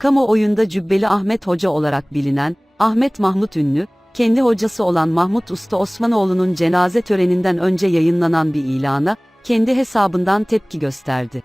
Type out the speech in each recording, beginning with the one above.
Kamuoyunda Cübbeli Ahmet Hoca olarak bilinen, Ahmet Mahmut Ünlü, kendi hocası olan Mahmut Usta Osmanoğlu'nun cenaze töreninden önce yayınlanan bir ilana, kendi hesabından tepki gösterdi.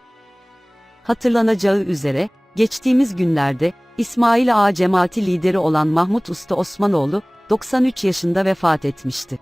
Hatırlanacağı üzere, geçtiğimiz günlerde, İsmail Ağa cemaati lideri olan Mahmut Usta Osmanoğlu, 93 yaşında vefat etmişti.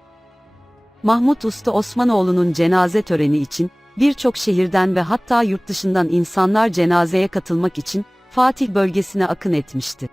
Mahmut Usta Osmanoğlu'nun cenaze töreni için, birçok şehirden ve hatta yurt dışından insanlar cenazeye katılmak için, Fatih bölgesine akın etmişti.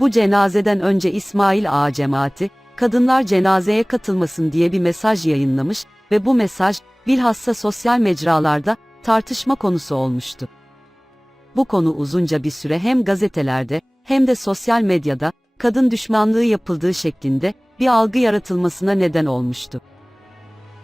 Bu cenazeden önce İsmail Ağa cemaati, kadınlar cenazeye katılmasın diye bir mesaj yayınlamış ve bu mesaj, bilhassa sosyal mecralarda, tartışma konusu olmuştu. Bu konu uzunca bir süre hem gazetelerde, hem de sosyal medyada, kadın düşmanlığı yapıldığı şeklinde, bir algı yaratılmasına neden olmuştu.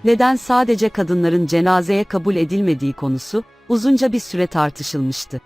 Neden sadece kadınların cenazeye kabul edilmediği konusu, uzunca bir süre tartışılmıştı.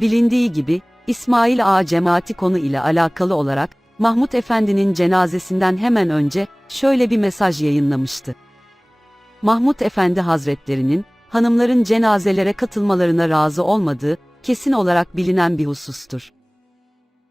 Bilindiği gibi, İsmail Ağa cemaati konu ile alakalı olarak, Mahmut Efendi'nin cenazesinden hemen önce, şöyle bir mesaj yayınlamıştı. Mahmut Efendi Hazretlerinin, hanımların cenazelere katılmalarına razı olmadığı, kesin olarak bilinen bir husustur.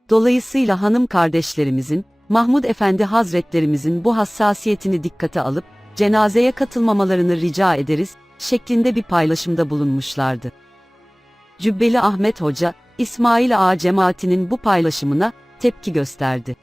Dolayısıyla hanım kardeşlerimizin, Mahmud Efendi Hazretlerimizin bu hassasiyetini dikkate alıp, cenazeye katılmamalarını rica ederiz, şeklinde bir paylaşımda bulunmuşlardı. Cübbeli Ahmet Hoca, İsmail Ağa cemaatinin bu paylaşımına tepki gösterdi.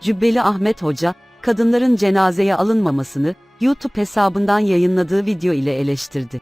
Cübbeli Ahmet Hoca, kadınların cenazeye alınmamasını YouTube hesabından yayınladığı video ile eleştirdi.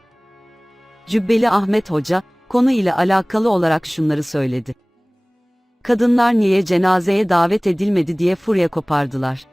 Cübbeli Ahmet Hoca, konu ile alakalı olarak şunları söyledi. Kadınlar niye cenazeye davet edilmedi diye furya kopardılar.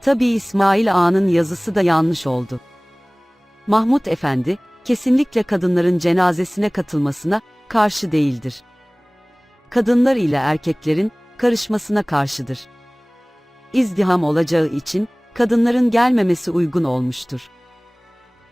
Tabii İsmail Ağa'nın yazısı da yanlış oldu. Mahmut Efendi, kesinlikle kadınların cenazesine katılmasına karşı değildir. Kadınlar ile erkeklerin karışmasına karşıdır. İzdiham olacağı için kadınların gelmemesi uygun olmuştur.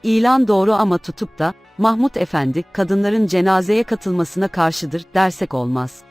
İlan doğru ama tutup da Mahmut Efendi kadınların cenazeye katılmasına karşıdır dersek olmaz.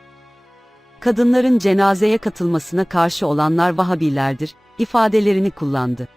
Kadınların cenazeye katılmasına karşı olanlar Vahabilerdir ifadelerini kullandı.